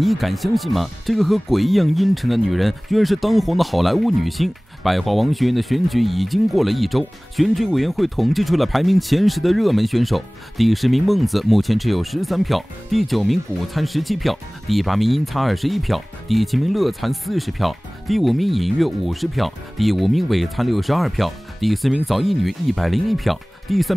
你敢相信吗？这个和鬼一样阴沉的女人，居然是当红的好莱坞女星。百花王学院的选举已经过了一周，选举委员会统计出了排名前十的热门选手。第十名孟子目前只有十三票，第九名古参十七票，第八名殷参二十一票，第七名乐参四十票，第五名尹月五十票，第五名伟参六十二票，第四名早一女一百零一票，第三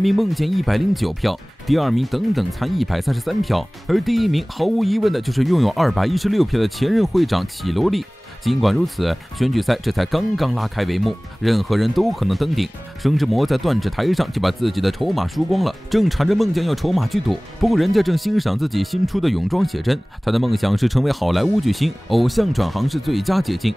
名梦见一百零九票。第二名等等才一百三十三票，而第一名毫无疑问的就是拥有二百一十六票的前任会长绮罗莉。尽管如此，选举赛这才刚刚拉开帷幕，任何人都可能登顶。生之魔在断指台上就把自己的筹码输光了，正缠着孟建要筹码去赌。不过人家正欣赏自己新出的泳装写真，他的梦想是成为好莱坞巨星，偶像转行是最佳捷径。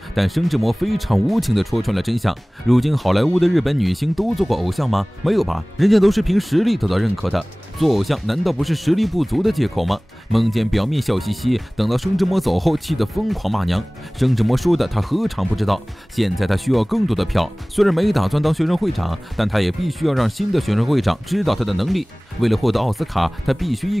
但生之魔非常无情地戳穿了真相：如今好莱坞的日本女星都做过偶像吗？没有吧，人家都是凭实力得到认可的。做偶像难道不是实力不足的借口吗？孟建表面笑嘻嘻，等到生之魔走后，气得疯狂骂娘。生之么说的，他何尝不知道？现在他需要更多的票，虽然没打算当学生会长，但他也必须要让新的学生会长知道他的能力。为了获得奥斯卡，他必须依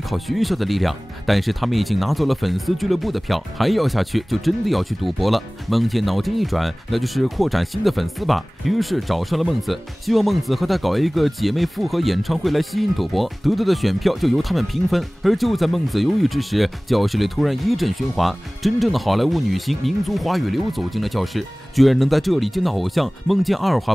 靠学校的力量。但是他们已经拿走了粉丝俱乐部的票，还要下去就真的要去赌博了。孟建脑筋一转，那就是扩展新的粉丝吧。于是找上了孟子，希望孟子和他搞一个姐妹复合演唱会来吸引赌博，得到的选票就由他们平分。而就在孟子犹豫之时，教室里突然一阵喧哗，真正的好莱坞女星民族花雨流走进了教室。居然能在这里见到偶像，梦见二话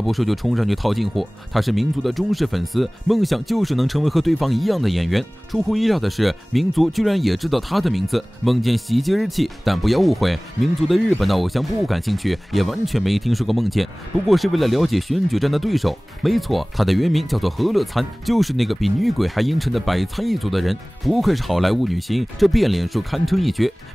不说就冲上去套近乎。他是民族的忠实粉丝，梦想就是能成为和对方一样的演员。出乎意料的是，民族居然也知道他的名字。梦见喜极而泣，但不要误会，民族对日本的偶像不感兴趣，也完全没听说过梦见，不过是为了了解选举战的对手。没错，他的原名叫做何乐参，就是那个比女鬼还阴沉的百参一族的人。不愧是好莱坞女星，这变脸术堪称一绝。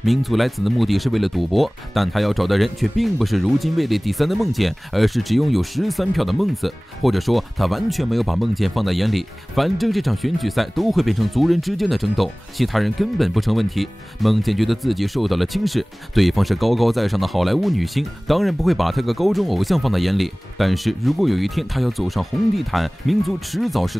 民族来此的目的是为了赌博，但他要找的人却并不是如今。位列第三的梦见，而是只拥有十三票的孟子，或者说他完全没有把梦见放在眼里。反正这场选举赛都会变成族人之间的争斗，其他人根本不成问题。梦见觉得自己受到了轻视，对方是高高在上的好莱坞女星，当然不会把他个高中偶像放在眼里。但是如果有一天他要走上红地毯，民族迟早是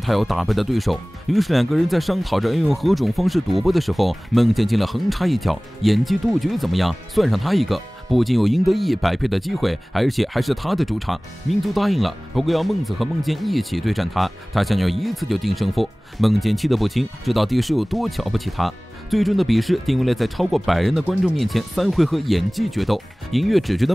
他要打败的对手。于是两个人在商讨着要用何种方式赌博的时候，梦见进了横插一脚，演技杜绝怎么样？算上他一个。不仅有赢得一百票的机会，而且还是他的主场。民族答应了，不过要孟子和孟坚一起对战他，他想要一次就定胜负。孟坚气得不轻，这到底是有多瞧不起他？最终的比试定为了在超过百人的观众面前三回合演技决斗。尹月只觉得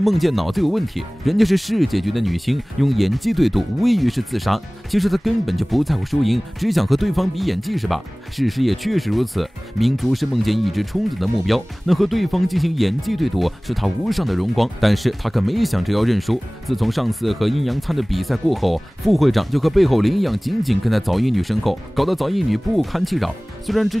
孟建脑子有问题，人家是世界级的女星，用演技对赌无异于是自杀。其实她根本就不在乎输赢，只想和对方比演技是吧？事实也确实如此。民族是孟建一直冲着的目标，能和对方进行演技对赌是他无上的荣光。但是他可没想着要认输。自从上次和阴阳参的比赛过后，副会长就和背后灵一样紧紧跟在早一女身后，搞得早一女不堪其扰。虽然之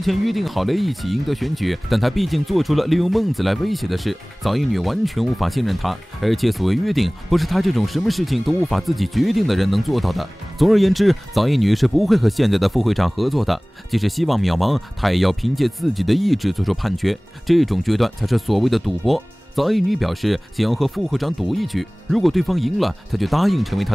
前约定好了一起赢得选举，但他毕竟做出了利用孟子来威胁的事，早一女完全无法信任他。而且所谓约定，不是他这种什么事情都无法自己决定的人能做到的。总而言之，早一女是不会和现在的副会长合作的。即使希望渺茫，他也要凭借自己的意志做出判决。这种决断才是所谓的赌博。早一女表示想要和副会长赌一局，如果对方赢了，他就答应成为他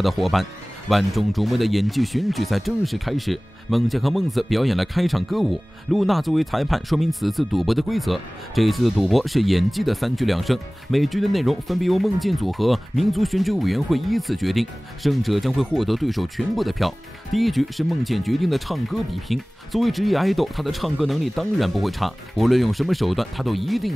的伙伴。万众瞩目的演技选举赛正式开始。孟建和孟子表演了开场歌舞，露娜作为裁判说明此次赌博的规则。这一次的赌博是演技的三局两胜，每局的内容分别由孟建组合民族选举委员会依次决定，胜者将会获得对手全部的票。第一局是孟建决定的唱歌比拼，作为职业爱豆，他的唱歌能力当然不会差，无论用什么手段，他都一定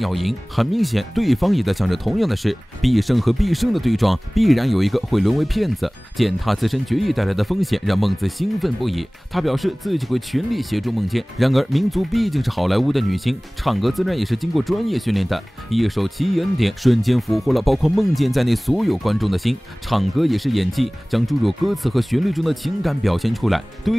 要赢。很明显，对方也在想着同样的事，必胜和必胜的对撞，必然有一个会沦为骗子。践踏自身决议带来的风险，让孟子兴奋不已。他表示。自己会全力协助孟建。然而，民族毕竟是好莱坞的女星，唱歌自然也是经过专业训练的。一首《奇异恩典》瞬间俘获了包括孟建在内所有观众的心。唱歌也是演技，将注入歌词和旋律中的情感表现出来。对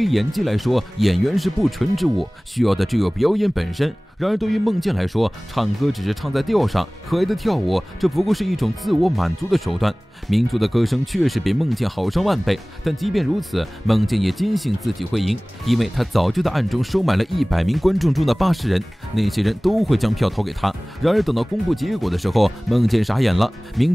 于演技来说，演员是不纯之物，需要的只有表演本身。然而，对于孟建来说，唱歌只是唱在调上，可爱的跳舞，这不过是一种自我满足的手段。民族的歌声确实比孟建好上万倍，但即便如此，孟建也坚信自己会赢，因为他早就在暗中收买了一百名观众中的八十人，那些人都会将票投给他。然而，等到公布结果的时候，孟建傻眼了，民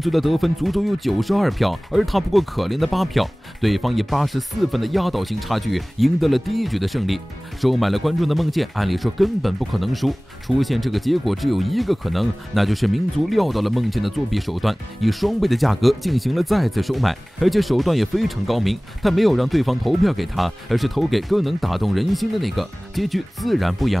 族的得分足足有九十二票，而他不过可怜的八票，对方以八十四分的压倒性差距赢得了第一局的胜利。收买了观众的孟建，按理说根本不可能输。出现这个结果只有一个可能，那就是民族料到了孟健的作弊手段，以双倍的价格进行了再次收买，而且手段也非常高明。他没有让对方投票给他，而是投给更能打动人心的那个，结局自然不言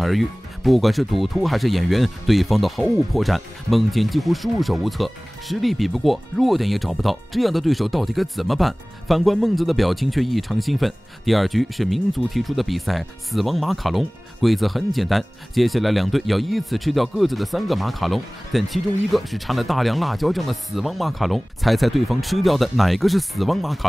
而喻。不管是赌徒还是演员，对方都毫无破绽，孟健几乎束手无策。实力比不过，弱点也找不到，这样的对手到底该怎么办？反观孟子的表情却异常兴奋。第二局是民族提出的比赛，死亡马卡龙。规则很简单，接下来两两队要依次吃掉各自的三个马卡龙，但其中一个是掺了大量辣椒酱的死亡马卡龙。猜猜对方吃掉的哪个是死亡马卡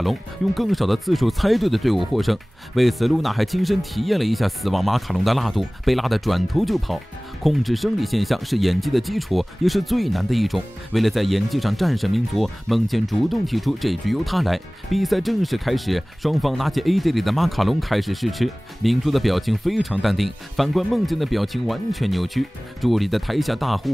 龙？用更少的次数猜对的队伍获胜。为此，露娜还亲身体验了一下死亡马卡龙的辣度，被辣得转头就跑。控制生理现象是演技的基础，也是最难的一种。为了在演技上战胜民族，孟健主动提出这局由他来。比赛正式开始，双方拿起 A 碟里的马卡龙开始试吃。民族的表情非常淡定，反观孟健的表情完全扭曲。助理在台下大呼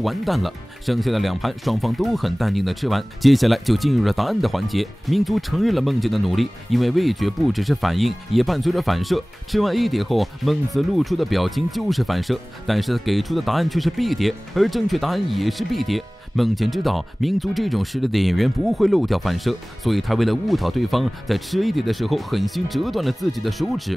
完蛋了。剩下的两盘，双方都很淡定的吃完。接下来就进入了答案的环节。民族承认了孟健的努力，因为味觉不只是反应，也伴随着反射。吃完 A 碟后，孟子露出的表情就是反射，但是他给出的。答案却是 B 碟，而正确答案也是 B 碟。孟健知道民族这种实力的演员不会漏掉反射，所以他为了误导对方，在吃 A 碟的时候狠心折断了自己的手指，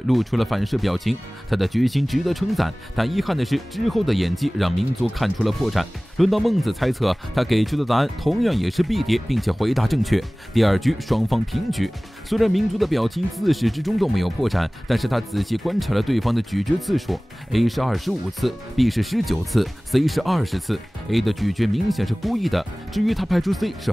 露出了反射表情。他的决心值得称赞，但遗憾的是之后的演技让民族看出了破绽。轮到孟子猜测，他给出的答案同样也是 B 碟，并且回答正确。第二局双方平局。虽然民族的表情自始至终都没有破绽，但是他仔细观察了对方的咀嚼次数，A 是二十五次，B 是十九次，C 是二十次。A 的咀嚼明显是故意的，至于他派出 C 是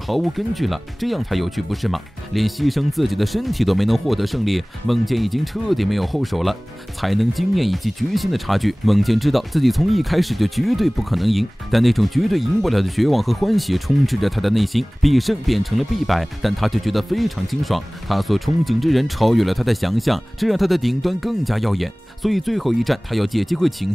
毫无根据了，这样才有趣不是吗？连牺牲自己的身体都没能获得胜利，孟健已经彻底没有后手了。才能、经验以及决心的差距，孟健知道自己从一开始就绝对不可能赢，但那种绝对赢不了的绝望和欢喜充斥着他的内心。必胜变成了必败，但他却觉得非常清爽。他所憧憬之人超越了他的想象，这让他的顶端更加耀眼。所以最后一战，他要借机会请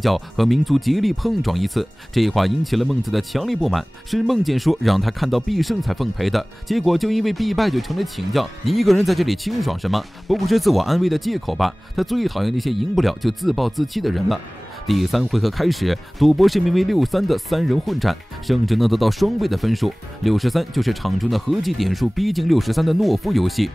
教和民族竭力碰撞一次。这话引起了孟子的强烈不满，是梦见说让他看到必胜才奉陪的，结果就因为必败就成了请教。你一个人在这里清爽什么？不过是自我安慰的借口吧。他最讨厌那些赢不了就自暴自弃的人了。第三回合开始，赌博是名为六三的三人混战，胜者能得到双倍的分数。六十三就是场中的合计点数逼近六十三的懦夫游戏。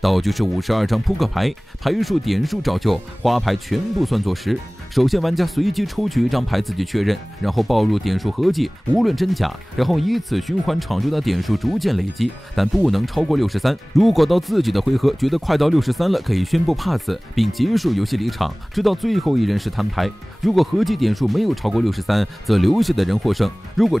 道具是五十二张扑克牌，牌数点数照旧，花牌全部算作十。首先，玩家随机抽取一张牌自己确认，然后报入点数合计，无论真假，然后以此循环场中的点数逐渐累积，但不能超过六十三。如果到自己的回合觉得快到六十三了，可以宣布 pass 并结束游戏离场，直到最后一人是摊牌。如果合计点数没有超过六十三，则留下的人获胜；如果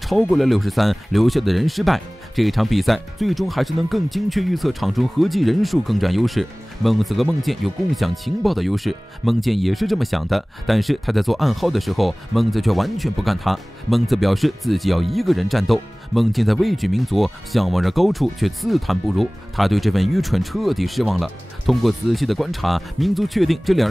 超过了六十三，留下的人失败。这一场比赛最终还是能更精确预测场中合计人数更占优势。孟子和孟建有共享情报的优势，孟建也是这么想的。但是他在做暗号的时候，孟子却完全不干他。孟子表示自己要一个人战斗。孟健在畏惧民族，向往着高处，却自叹不如。他对这份愚蠢彻底失望了。通过仔细的观察，民族确定这两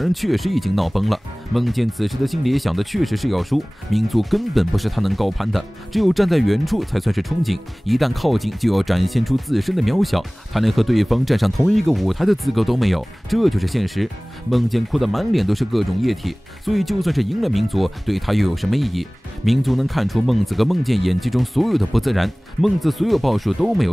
人确实已经闹崩了。孟健此时的心里想的确实是要输，民族根本不是他能高攀的。只有站在远处才算是憧憬，一旦靠近就要展现出自身的渺小。他连和对方站上同一个舞台的资格都没有，这就是现实。孟健哭得满脸都是各种液体，所以就算是赢了民族，对他又有什么意义？民族能看出孟子和孟健演技中所有的不自然。孟子所有报数都没有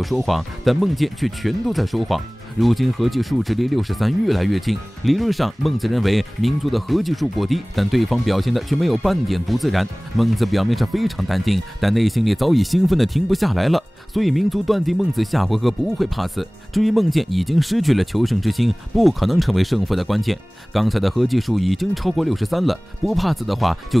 说谎，但孟建却全都在说谎。如今合计数值离六十三越来越近，理论上孟子认为民族的合计数过低，但对方表现的却没有半点不自然。孟子表面上非常淡定，但内心里早已兴奋的停不下来了，所以民族断定孟子下回合不会 pass。至于孟建已经失去了求胜之心，不可能成为胜负的关键。刚才的合计数已经超过六十三了，不怕死的话就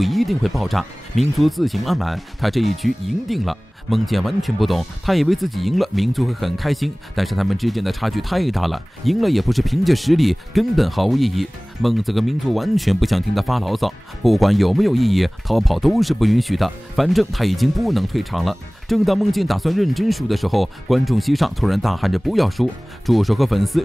一定会爆炸。民族自信满满，他这一局赢定了。孟健完全不懂，他以为自己赢了，民族会很开心。但是他们之间的差距太大了，赢了也不是凭借实力，根本毫无意义。孟子和民族完全不想听他发牢骚，不管有没有意义，逃跑都是不允许的。反正他已经不能退场了。正当孟健打算认真输的时候，观众席上突然大喊着“不要输”，助手和粉丝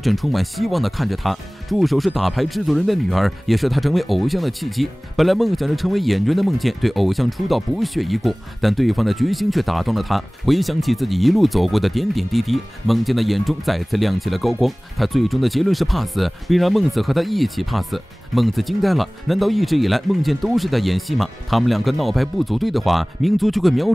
正充满希望地看着他。助手是打牌制作人的女儿，也是他成为偶像的契机。本来梦想着成为演员的梦见，对偶像出道不屑一顾，但对方的决心却打动了他。回想起自己一路走过的点点滴滴，梦见的眼中再次亮起了高光。他最终的结论是怕死，并让孟子和他一起怕死。孟子惊呆了，难道一直以来梦见都是在演戏吗？他们两个闹掰不组队的话，民族就会瞄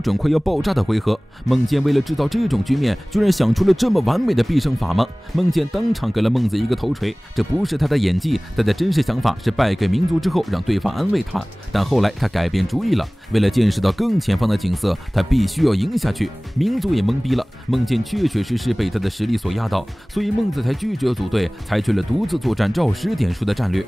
准快要爆炸的回合。孟健为了制造这种局面，居然想出了这么完美的必胜法吗？孟健当场给了孟子一个头锤，这不 不是他的演技，他的真实想法是败给民族之后让对方安慰他。但后来他改变主意了，为了见识到更前方的景色，他必须要赢下去。民族也懵逼了，孟健确确实实被他的实力所压倒，所以孟子才拒绝组队，采取了独自作战照十点数的战略。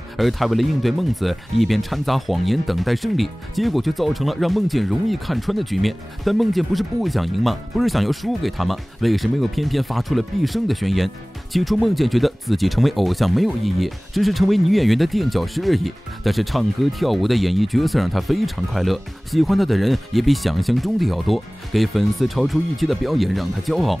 而他为了应对孟子，一边掺杂谎言等待胜利，结果却造成了让孟健容易看穿的局面。但孟健不是不想赢吗？不是想要输给他吗？为什么又偏偏发出了必胜的宣言？起初孟健觉得自己成为偶像没有意义，只是成为女演员的垫脚石而已。但是唱歌跳舞的演绎角色让他非常快乐，喜欢他的人也比想象中的要多，给粉丝超出预期的表演让他骄傲。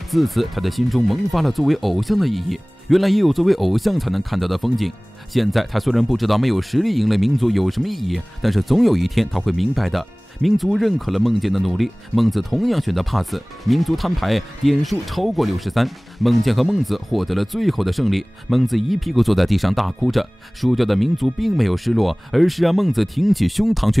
自此，他的心中萌发了作为偶像的意义。原来也有作为偶像才能看到的风景。现在他虽然不知道没有实力赢了民族有什么意义，但是总有一天他会明白的。民族认可了孟健的努力，孟子同样选择 pass。民族摊牌，点数超过六十三，孟健和孟子获得了最后的胜利。孟子一屁股坐在地上大哭着，输掉的民族并没有失落，而是让孟子挺起胸膛去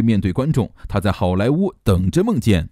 面对观众。他在好莱坞等着孟健。